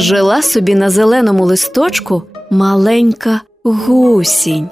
жила собі на зеленому листочку маленька гусінь.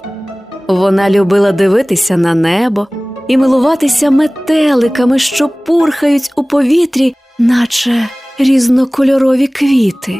Вона любила дивитися на небо і милуватися метеликами, що пурхають у повітрі, наче різнокольорові квіти.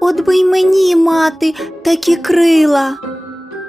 От би й мені мати такі крила.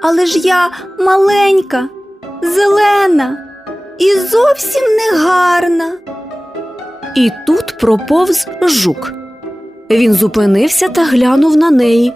Але ж я маленька, зелена і зовсім не гарна. І тут проповз жук. Він зупинився та глянув на неї.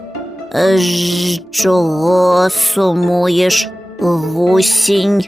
Ж чого сумуєш, гусінь?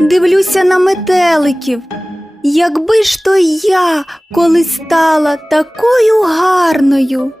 Дивлюся на метеликів. Якби ж то я колись стала такою гарною.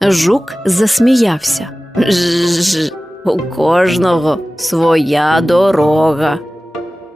Жук засміявся. Ж, у кожного своя дорога.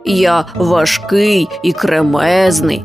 Я важкий і кремезний,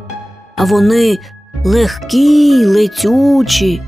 а вони легкі, летючі,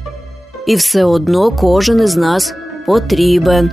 і все одно кожен із нас потрібен.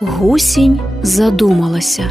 Гусінь задумалася,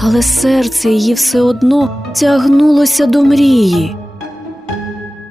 але серце її все одно тягнулося до мрії.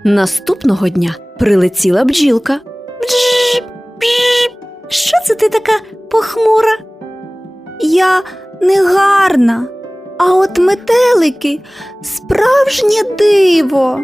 Наступного дня прилетіла бджілка. Бжж. Що це ти така похмура? Я не гарна, а от метелики справжнє диво.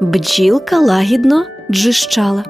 Бджілка лагідно джищала.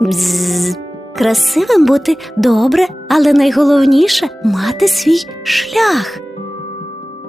Бзз. Красивим бути добре, але найголовніше мати свій шлях.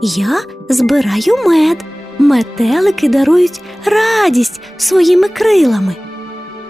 Я збираю мед. Метелики дарують радість своїми крилами.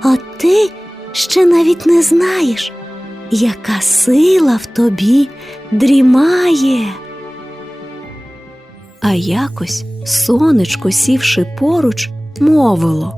А ти ще навіть не знаєш, яка сила в тобі дрімає. А якось сонечко, сівши поруч, мовило.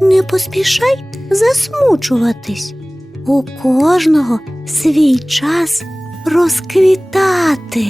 Не поспішай засмучуватись. У кожного свій час розквітати.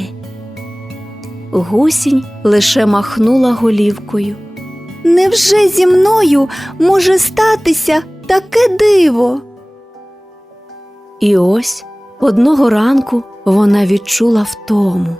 Гусінь лише махнула голівкою. Невже зі мною може статися таке диво? І ось одного ранку вона відчула втому.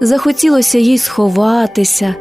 Захотілося їй сховатися,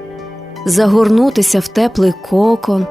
загорнутися в теплий кокон.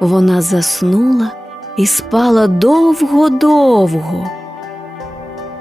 Вона заснула і спала довго-довго.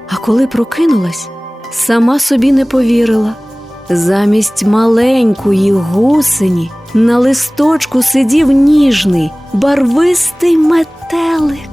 А коли прокинулась, сама собі не повірила. Замість маленької гусені на листочку сидів ніжний, барвистий метелик.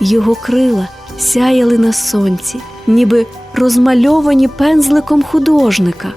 Його крила сяяли на сонці, ніби розмальовані пензликом художника.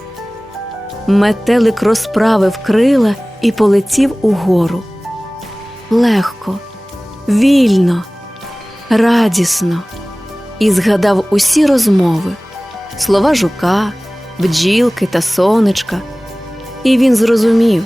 Метелик розправив крила і полетів угору. Легко, вільно, радісно, і згадав усі розмови, слова жука, бджілки та сонечка. І він зрозумів,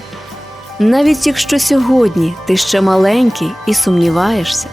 навіть якщо сьогодні ти ще маленький і сумніваєшся,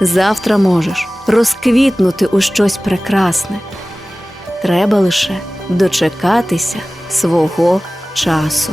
завтра можеш розквітнути у щось прекрасне. Треба лише дочекатися свого часу.